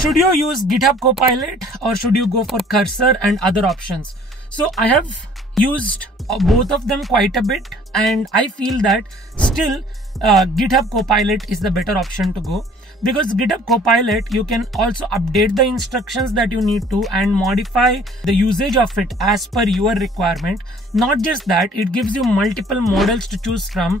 should you use GitHub Copilot or should you go for Cursor and other options? So I have used uh, both of them quite a bit and I feel that still uh, GitHub Copilot is the better option to go because GitHub Copilot you can also update the instructions that you need to and modify the usage of it as per your requirement. Not just that it gives you multiple models to choose from.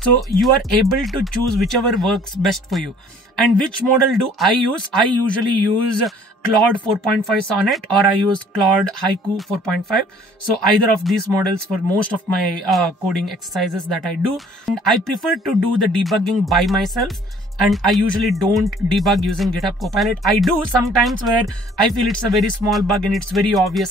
So you are able to choose whichever works best for you and which model do I use I usually use Claude 4.5 Sonnet or I use Claude Haiku 4.5. So either of these models for most of my uh, coding exercises that I do. And I prefer to do the debugging by myself and I usually don't debug using GitHub Copilot. I do sometimes where I feel it's a very small bug and it's very obvious,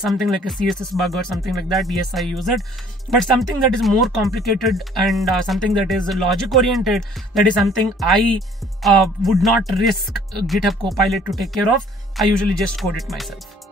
something like a CSS bug or something like that. Yes, I use it. But something that is more complicated and uh, something that is logic oriented, that is something I uh, would not risk GitHub Copilot to take care of. I usually just code it myself.